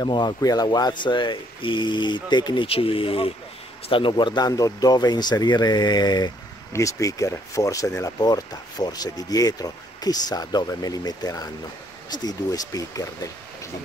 Siamo qui alla Watts, i tecnici stanno guardando dove inserire gli speaker, forse nella porta, forse di dietro, chissà dove me li metteranno, sti due speaker del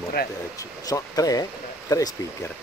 Tre. Sono tre? Tre speaker.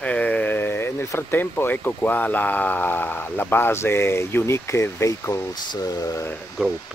Eh, nel frattempo ecco qua la, la base Unique Vehicles eh, Group.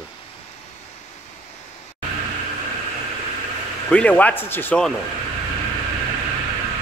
Qui le Watts ci sono.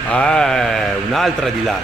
Ah, un'altra di là.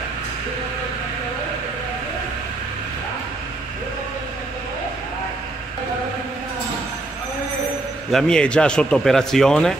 La mia è già sotto operazione.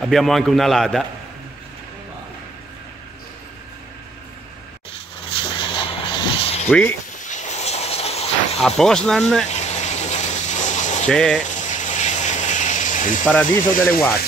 Abbiamo anche una Lada. Qui a Poznan c'è il paradiso delle wax,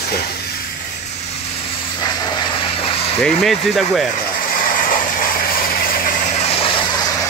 dei mezzi da guerra,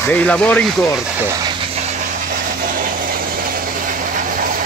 dei lavori in corso.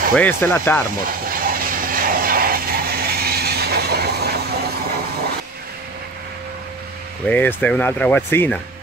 Questa è la Tarmot. Questa è un'altra wazzina.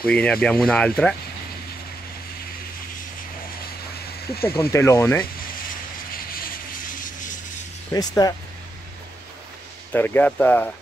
Qui ne abbiamo un'altra. Tutte con telone. Questa targata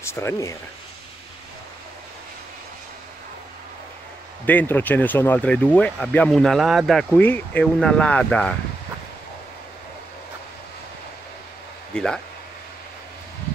straniera. Dentro ce ne sono altre due. Abbiamo una Lada qui e una Lada di là.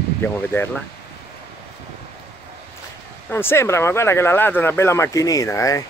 Andiamo a vederla. Non sembra, ma guarda che la Lada è una bella macchinina, eh?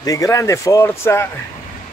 Di grande forza.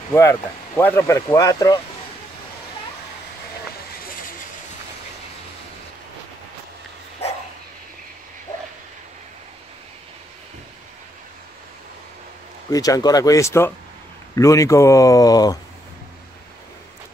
Guarda, 4x4. Qui c'è ancora questo, l'unico...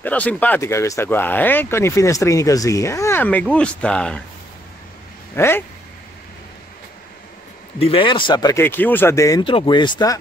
Però simpatica questa qua, eh? Con i finestrini così. Ah, me gusta. Eh? Diversa perché è chiusa dentro questa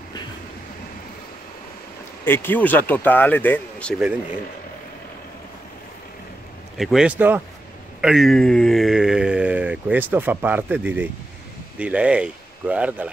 è chiusa totale dentro, non si vede niente. E questo? Questo fa parte di, di lei guardala.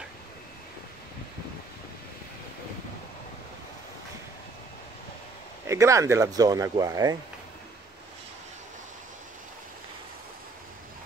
È grande la zona qua eh?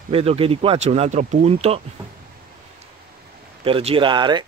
Vedo che di qua c'è un altro punto per girare.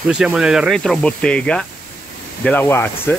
Qui siamo nel retro bottega della Wax,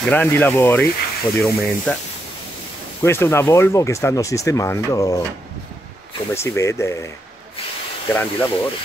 grandi lavori, un po' di rumenta. Questa è una Volvo che stanno sistemando, come si vede, grandi lavori.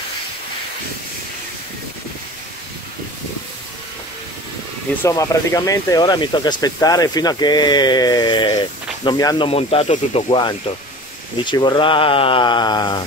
Insomma, praticamente ora mi tocca aspettare fino a che non mi hanno montato tutto quanto mi ci vorrà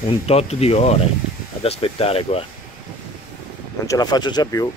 un tot di ore ad aspettare qua. Non ce la faccio già più.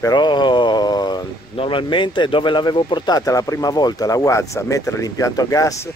Però normalmente dove l'avevo portata la prima volta la Waz a mettere l'impianto a gas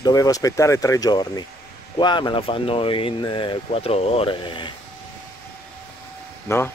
dovevo aspettare tre giorni. Qua me la fanno in eh, quattro ore. No?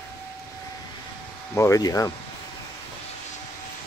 Mo vediamo.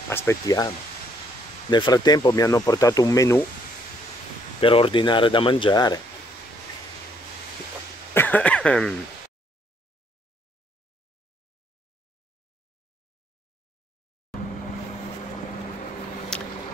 Aspettiamo. Nel frattempo mi hanno portato un menù per ordinare da mangiare.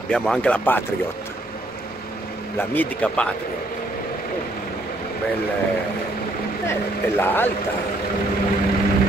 Abbiamo anche la Patriot, la mitica Patriot, bella, eh, bella alta.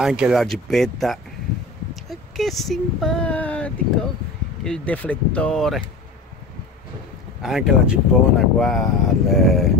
Anche la gippetta che simpatico il deflettore anche la gippona qua le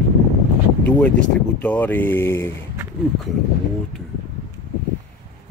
due distributori uh,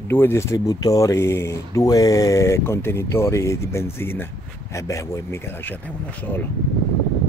due distributori, due contenitori di benzina. E eh beh, vuoi mica lasciarne uno solo.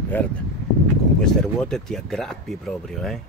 Guarda, con queste ruote ti aggrappi proprio, eh.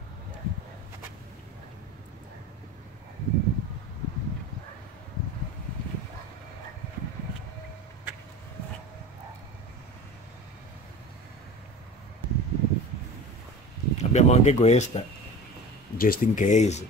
Abbiamo anche questa, just in case.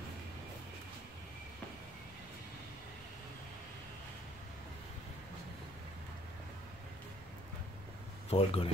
Folgore.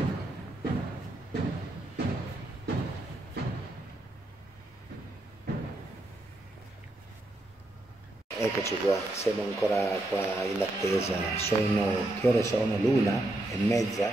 Eccoci qua, siamo ancora qua in attesa. Sono, che ore sono? L'una e mezza?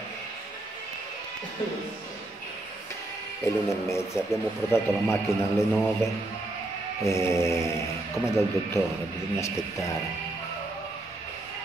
È l'una e mezza. Abbiamo portato la macchina alle nove. E, come dal dottore, bisogna aspettare.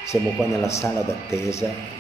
Siamo qua nella sala d'attesa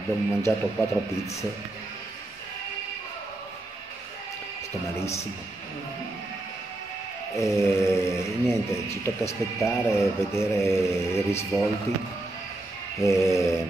abbiamo mangiato quattro pizze, sto malissimo. E niente, ci tocca aspettare, vedere i risvolti eh,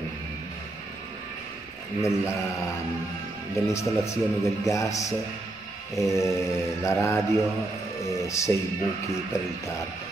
nella, nell'installazione del gas, eh, la radio e sei buchi per il tarp.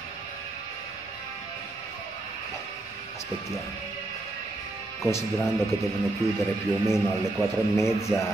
Aspettiamo considerando che devono chiudere più o meno alle quattro e mezza,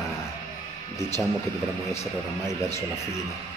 diciamo che dovremmo essere oramai verso la fine.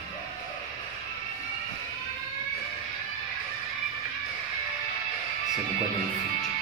Siamo qua nell'ufficio.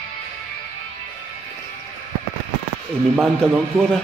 E mi mancano ancora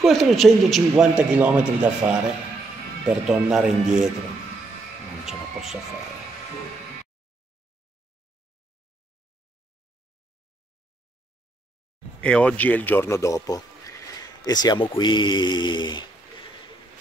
450 km da fare per tornare indietro. Non ce la posso fare. e oggi è il giorno dopo e siamo qui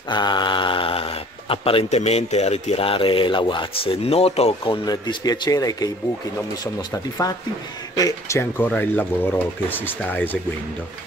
a, apparentemente a ritirare la Watts. Noto con dispiacere che i buchi non mi sono stati fatti e c'è ancora il lavoro che si sta eseguendo.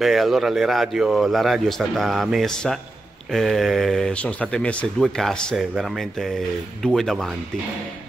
Beh, allora radio, la radio è stata messa, eh, sono state messe due casse, veramente due davanti,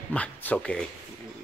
ma so che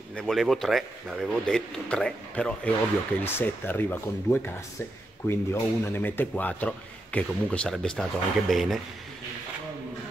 ne volevo tre, ne avevo detto tre, però è ovvio che il set arriva con due casse, quindi o una ne mette quattro, che comunque sarebbe stato anche bene.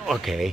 Ok,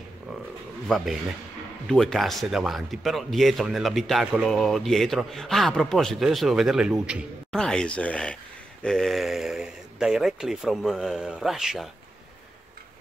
va bene due casse davanti, però dietro, nell'abitacolo dietro. Ah, a proposito, adesso devo vedere le luci. Price eh, directly from uh, Russia.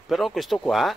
Però questo qua,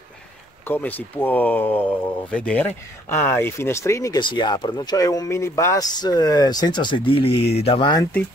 come si può vedere, ha i finestrini che si aprono, cioè un minibus eh, senza sedili davanti,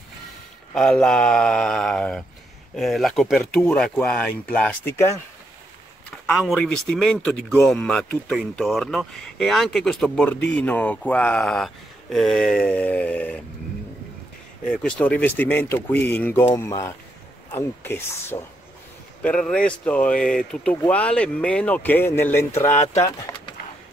ha la, eh, la copertura qua in plastica, ha un rivestimento di gomma tutto intorno e anche questo bordino qua eh, eh, questo rivestimento qui in gomma anch'esso. Per il resto è tutto uguale, meno che nell'entrata,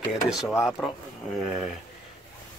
che adesso apro, eh,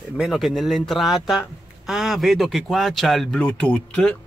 meno che nell'entrata, ah vedo che qua c'è il Bluetooth,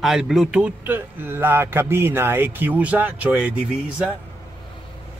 ha il Bluetooth, la cabina è chiusa, cioè divisa,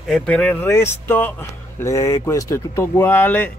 e per il resto, le, questo è tutto uguale,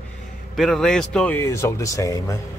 per il resto è all the same.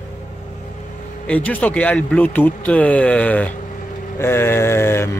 È giusto che ha il Bluetooth. Eh, ehm,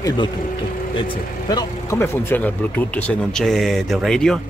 il Bluetooth. Però come funziona il Bluetooth se non c'è The Radio?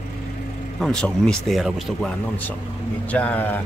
Non so, un mistero questo qua, non so. Già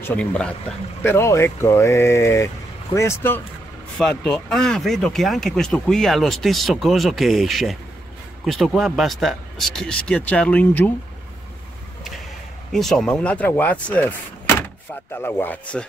sono in bratta. Però ecco, è questo fatto. Ah, vedo che anche questo qui ha lo stesso coso che esce. Questo qua basta schiacciarlo in giù. Insomma, un'altra WhatsApp fatta la Watts.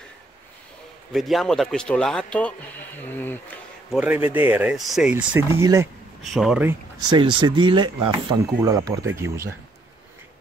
Vediamo da questo lato, mm, vorrei vedere se il sedile, sorry, se il sedile va a fanculo la porta è chiusa.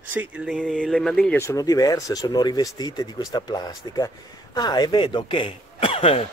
Sì, le, le maniglie sono diverse, sono rivestite di questa plastica. Ah, e vedo che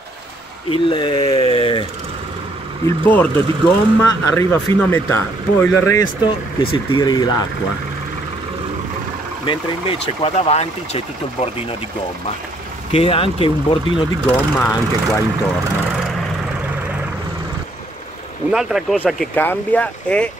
il, eh, il bordo di gomma arriva fino a metà, poi il resto che si tiri l'acqua mentre invece qua davanti c'è tutto il bordino di gomma. Che è anche un bordino di gomma anche qua intorno. Un'altra cosa che cambia è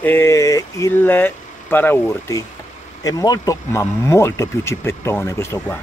eh, il paraurti. È molto ma molto più cippettone questo qua.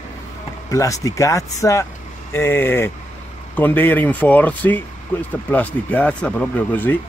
Plasticazza eh, con dei rinforzi. Questa plasticazza proprio così.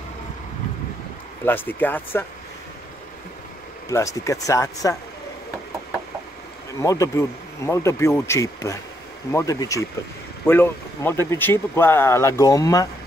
Plasticazza. Plasticazzazza molto più molto più cheap molto più cheap quello molto più cheap qua la gomma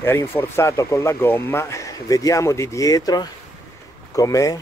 è rinforzato con la gomma. Vediamo di dietro com'è.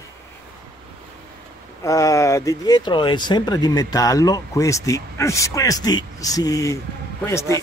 Uh, di dietro è sempre di metallo. Questi questi si questi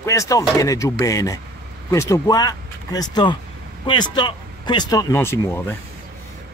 questo viene giù bene. Questo qua questo questo questo non si muove.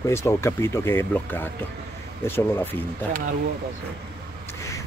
Questo ho capito che è bloccato è solo la finta. C'è una ruota sotto.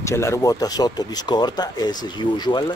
C'è la ruota sotto di scorta as usual.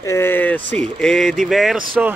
Eh, sì è diverso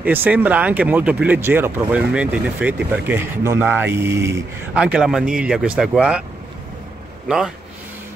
e sembra anche molto più leggero probabilmente in effetti perché non hai anche la maniglia questa qua no?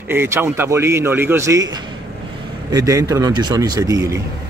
e c'ha un tavolino lì così e dentro non ci sono i sedili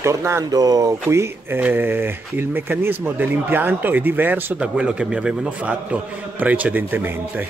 tornando qui eh, il meccanismo dell'impianto è diverso da quello che mi avevano fatto precedentemente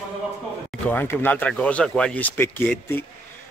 ecco anche un'altra cosa qua gli specchietti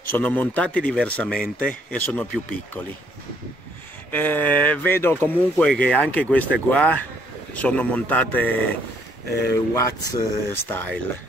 sono montati diversamente e sono più piccoli eh, vedo comunque che anche queste qua sono montate eh, Watts style.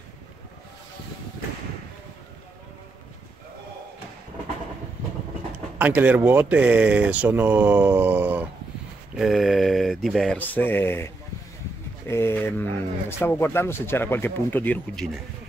Anche le ruote sono eh, diverse. E, mm, stavo guardando se c'era qualche punto di ruggine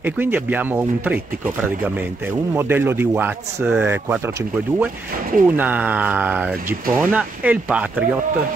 e quindi abbiamo un trittico praticamente, un modello di Watts 452, una Gippona e il Patriot.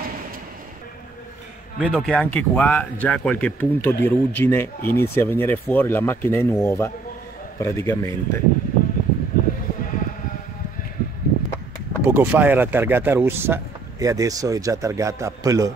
Vedo che anche qua già qualche punto di ruggine inizia a venire fuori, la macchina è nuova praticamente. Poco fa era targata russa e adesso è già targata Peleu.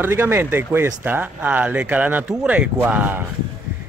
praticamente questa ha le calanature qua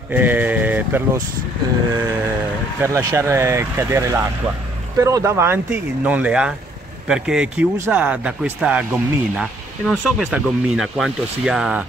eh, per, lo, eh, per lasciare cadere l'acqua. Però davanti non le ha perché è chiusa da questa gommina. E non so questa gommina quanto sia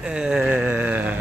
eh,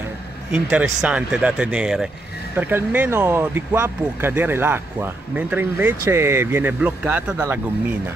interessante da tenere perché almeno di qua può cadere l'acqua mentre invece viene bloccata dalla gommina.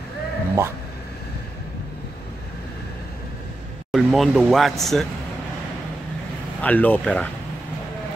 Ma il mondo Watts all'opera.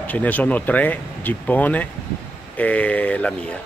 Ce ne sono tre Gippone e la mia.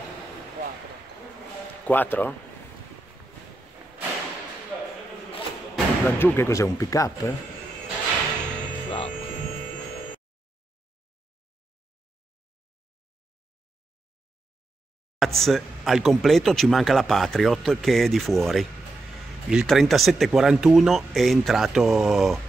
Quattro? laggiù che cos'è? Un pick up? Watts al completo ci manca la Patriot che è di fuori il 3741 è entrato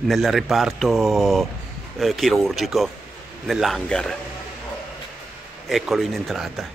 nel reparto eh, chirurgico, nell'hangar. Eccolo in entrata.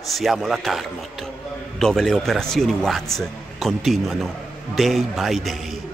Siamo alla Tarmot, dove le operazioni Watts continuano day by day.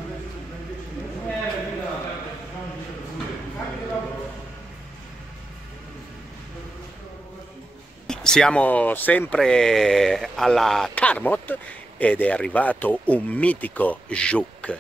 Siamo sempre alla Carmot ed è arrivato un mitico Juk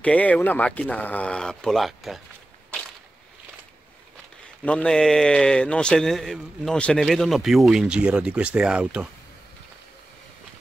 che è una macchina polacca. Non, è, non, se ne, non se ne vedono più in giro di queste auto.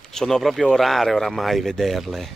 Sono proprio rare oramai vederle.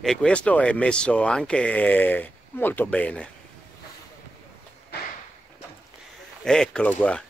E questo è messo anche molto bene. Eccolo qua.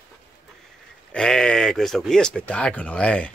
Eh, questo qui è spettacolo, eh.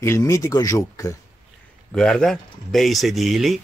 Il mitico Juk. Guarda, bei sedili.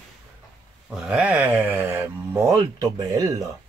Eh, molto bello.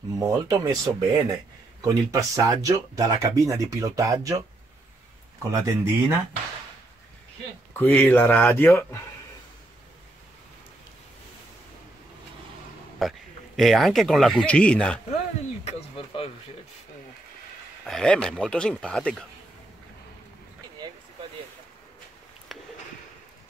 Molto messo bene. Con il passaggio dalla cabina di pilotaggio, con la tendina. Qui la radio. E anche con la cucina. il coso per fare uscire il fumo. Eh, ma è molto simpatico.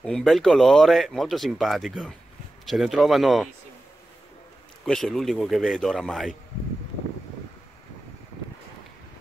Un bel colore, molto simpatico. Ce ne trovano... Questo è l'unico che vedo oramai.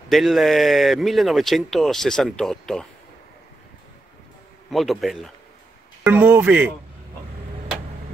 Del eh, 1968. Molto bello. Il movie.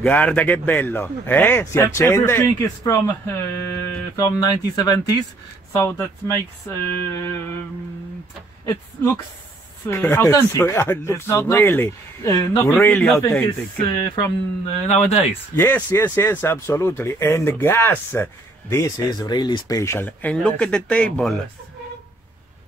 Guarda che bello, eh? Si accende. Everything is from uh, from 1970s, so that makes um, it looks uh, authentic. So, it looks it's not, really, not, uh, nothing, really nothing authentic. is uh, from uh, nowadays. Yes, yes, yes, absolutely. And the gas, this is really special. And look at the table. Yes.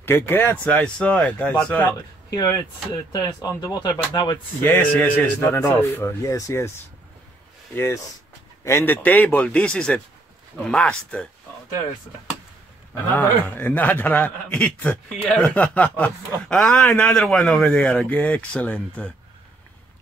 Che cazzo, I saw it, I But saw it. here it uh, turns on the water, but now it's Yes, uh, yes, yes, not, uh. Uh, yes, yes. Yes. And the table, this is a must. oh, there's another Ah, another uh, it. here. Ah, another one over there. Excellent.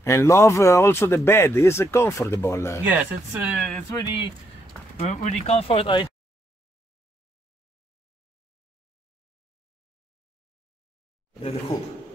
And love uh, also the bed is comfortable. Yes, it's uh, it's really really comfort. I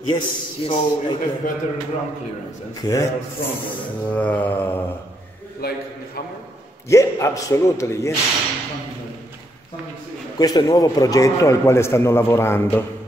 Yes, yes. So you have better ground clearance and Okay. stronger, Uh, right? Like the Hammer? Yeah, absolutely, yes. Questo è il nuovo progetto al quale stanno lavorando.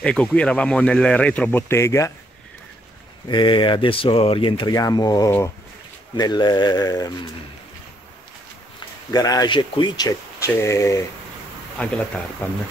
Ecco, qui eravamo nel retro bottega e adesso rientriamo nel ehm, garage. Qui c'è anche la tarpan.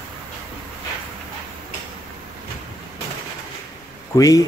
Qui,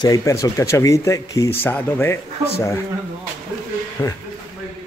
se hai perso il cacciavite, chi sa dov'è, sa. Maybe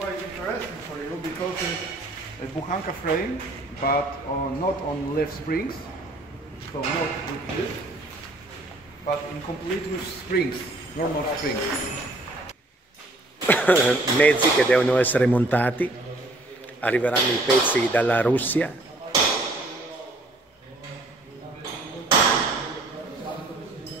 quite interesting for you because it's a Buchanka frame, but on, not on left springs, so not with this, but in complete with springs, normal springs. mezzi che devono essere montati, arriveranno i pezzi dalla Russia.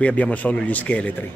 Qui abbiamo solo gli scheletri.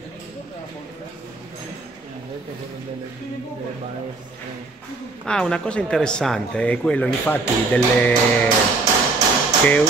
Ah, una cosa interessante è quello infatti delle... che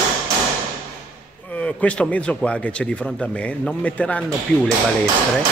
eh, questo mezzo qua che c'è di fronte a me non metteranno più le balestre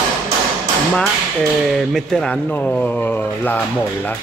ma eh, metteranno la molla,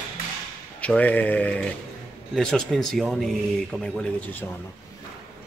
cioè le sospensioni come quelle che ci sono.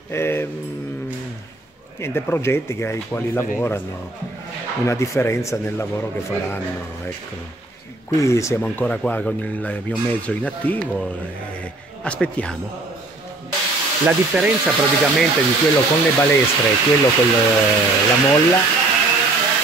Ehm, niente, progetti che- ai quali lavorano, una differenza nel lavoro che faranno. Ecco. Qui siamo ancora qua con il mio mezzo in attivo e aspettiamo. La differenza praticamente di quello con le balestre e quello con la molla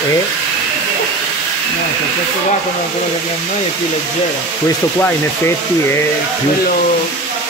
è No, questo qua come quello che abbiamo noi è più leggero. questo qua in effetti è più, Quello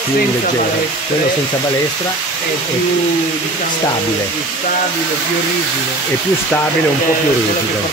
più senza leggero, balestre quello senza balestra è più diciamo, stabile. più stabile, più rigido. è più stabile, un po' È più rigido.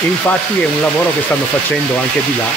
Infatti è un lavoro che stanno facendo anche di là,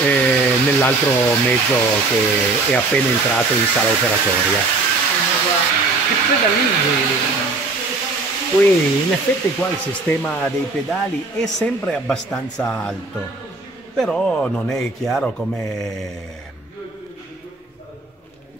eh, nell'altro mezzo che è appena entrato in sala operatoria. Che pedalini! Qui in effetti qua il sistema dei pedali è sempre abbastanza alto, però non è chiaro come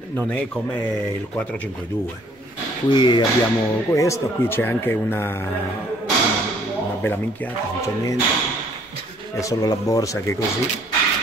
non è come il 452. Qui abbiamo questo, qui c'è anche una, una bella minchiata, non c'è niente, è solo la borsa che è così.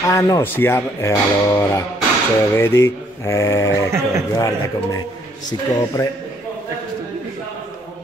Ah no, si apre, e allora, cioè vedi, ecco, guarda come si copre.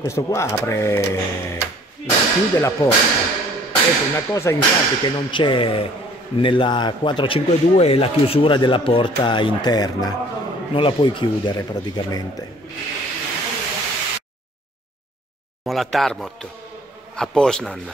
Questo qua apre, chiude la porta. Ecco, una cosa infatti che non c'è nella 452 è la chiusura della porta interna, non la puoi chiudere praticamente. La Tarmot a Poznan,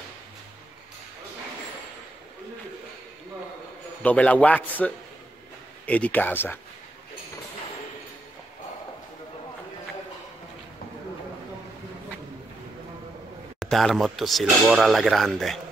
dove la Watts è di casa. A Tarmot si lavora alla grande.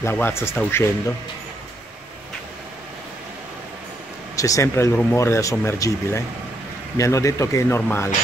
La Watts sta uscendo. c'è sempre il rumore del sommergibile. Mi hanno detto che è normale.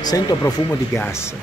Sento profumo di gas.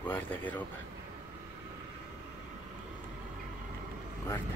Guarda che roba. Guarda.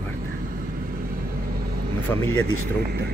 Guarda. Una famiglia distrutta.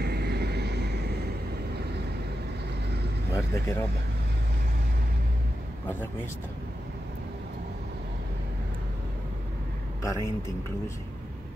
Guarda che roba. Guarda questo. Parenti inclusi.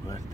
Guarda.